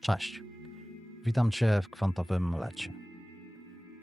Cześć. Witam Cię w kwantowym lecie.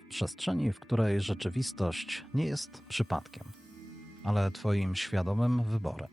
W przestrzeni, w której rzeczywistość nie jest przypadkiem, ale Twoim świadomym wyborem.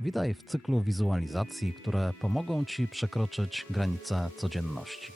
Witaj w cyklu wizualizacji, które pomogą Ci przekroczyć granice codzienności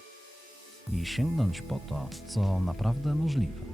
i sięgnąć po to, co naprawdę możliwe.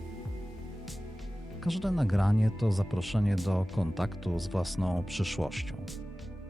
Każde nagranie to zaproszenie do kontaktu z własną przyszłością,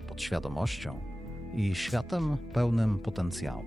podświadomością i światem pełnym potencjału.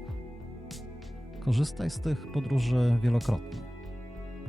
Korzystaj z tych podróży wielokrotnie,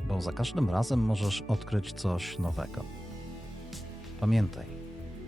bo za każdym razem możesz odkryć coś nowego. Pamiętaj,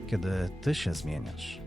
kiedy ty się zmieniasz,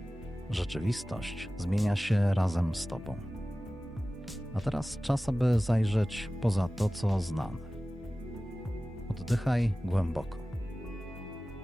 rzeczywistość zmienia się razem z tobą. A teraz czas, aby zajrzeć poza to, co znane. Oddychaj głęboko.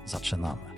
Zaczynamy.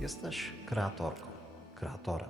Jesteś kreatorką, kreatorem.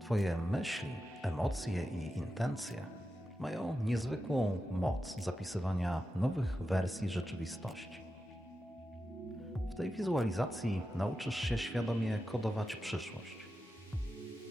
Twoje myśli, emocje i intencje mają niezwykłą moc zapisywania nowych wersji rzeczywistości. W tej wizualizacji nauczysz się świadomie kodować przyszłość.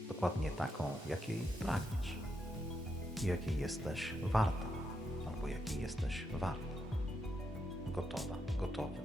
Dokładnie taką, jakiej pragniesz jakiej jesteś warta, albo jakiej jesteś wart. Gotowa, gotowy.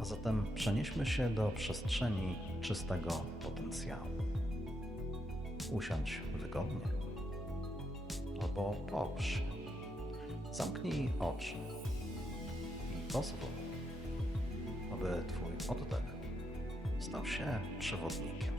A zatem przenieśmy się do przestrzeni czystego potencjału. Usiądź wygodnie albo połóż się. Zamknij oczy i pozwól, aby Twój oddech stał się przewodnikiem.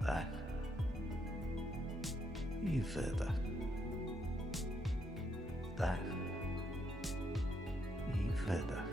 Wdech i wydech. Wdech wydech.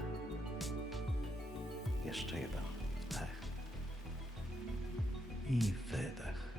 Jeszcze jeden wdech i wydech.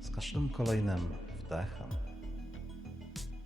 Z każdym kolejnym wdechem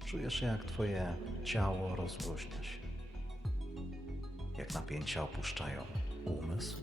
czujesz, jak Twoje ciało rozluźnia się, jak napięcia opuszczają umysł.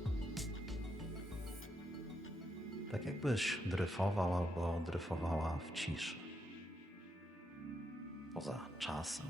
Tak jakbyś dryfował albo dryfowała w ciszy poza czasem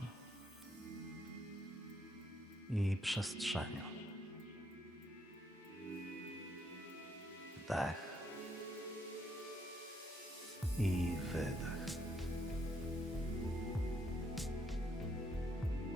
i przestrzenią. Wdech i wydech.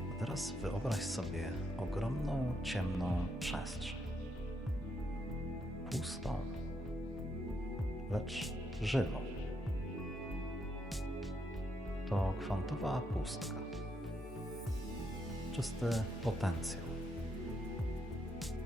A teraz wyobraź sobie ogromną, ciemną przestrzeń. Pustą, lecz żywą to kwantowa pustka. Czysty potencjał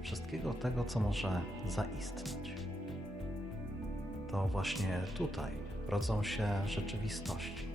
wszystkiego tego, co może zaistnieć. To właśnie tutaj rodzą się rzeczywistości.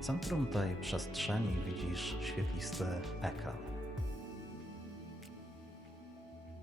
W centrum tej przestrzeni widzisz świetlisty ekran.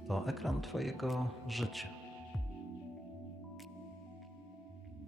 To ekran Twojego życia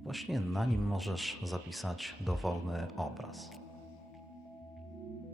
Właśnie na nim możesz zapisać dowolny obraz,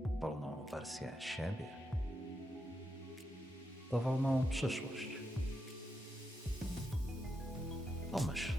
dowolną wersję siebie, dowolną przyszłość. Pomyśl,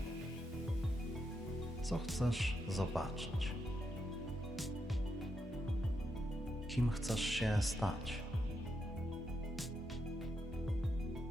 co chcesz zobaczyć, kim chcesz się stać,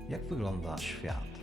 jak wygląda świat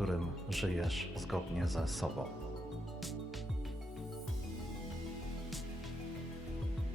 którym żyjesz zgodnie ze sobą.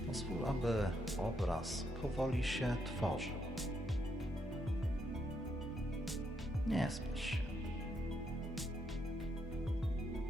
Pozwól, aby obraz powoli się tworzył. Nie spiesz się.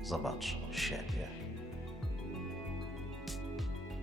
Zobacz siebie,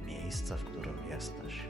miejsce, w którym jesteś,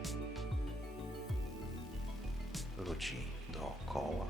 ludzi dookoła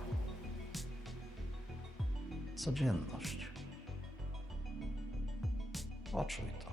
codzienność. Poczuj to.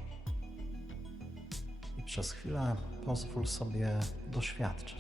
I przez chwilę pozwól sobie doświadczyć.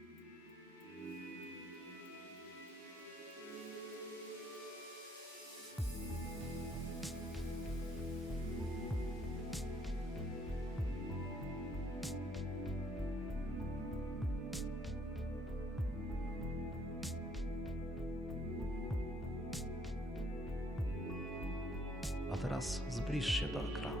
Teraz zbliż się do ekranu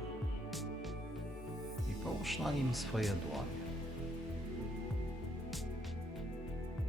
i połóż na nim swoje dłonie.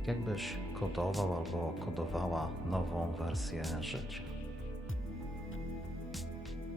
Jakbyś kodował albo kodowała nową wersję życia.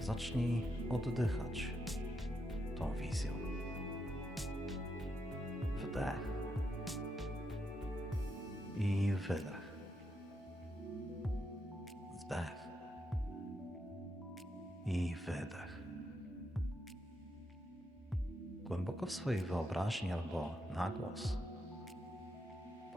Zacznij oddychać tą wizją. Wdech i wydech. Wdech i wydech. Głęboko w swojej wyobraźni albo na głos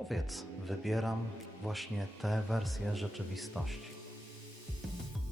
powiedz: Wybieram właśnie tę wersję rzeczywistości.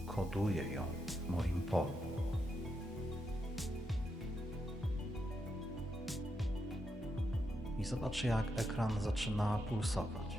Koduję ją w moim polu. I zobacz, jak ekran zaczyna pulsować.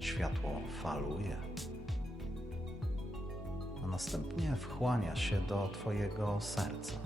Światło faluje, następnie wchłania się do Twojego serca.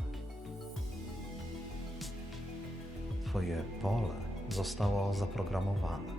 Twoje pole zostało zaprogramowane.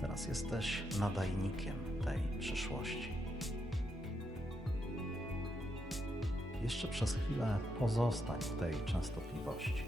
Teraz jesteś nadajnikiem tej przyszłości. Jeszcze przez chwilę pozostań w tej częstotliwości.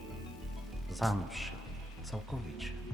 Zanurz się całkowicie.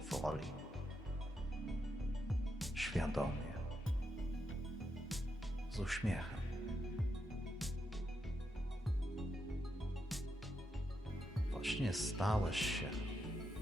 Powoli. Świadomie. Z uśmiechem. Właśnie stałeś się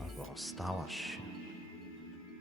albo stałaś się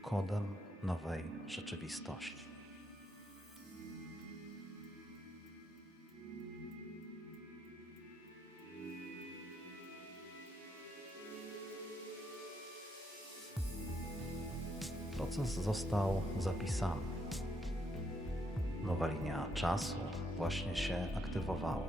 kodem nowej rzeczywistości. Proces został zapisany. Nowa linia czasu właśnie się aktywowała.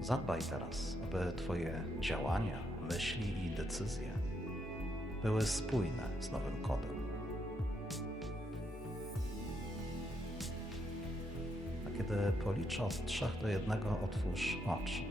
Zadbaj teraz, aby Twoje działania, myśli i decyzje były spójne z nowym kodem. A kiedy policzę od 3 do 1, otwórz oczy.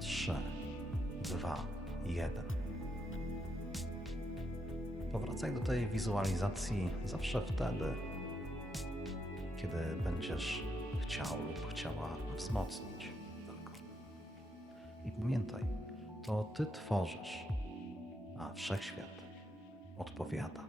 3, 2, 1. Powracaj do tej wizualizacji zawsze wtedy, kiedy będziesz chciał lub chciała wzmocnić. I pamiętaj, to Ty tworzysz, a wszechświat odpowiada.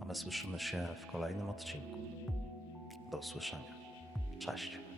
A my słyszymy się w kolejnym odcinku. Do usłyszenia. Cześć.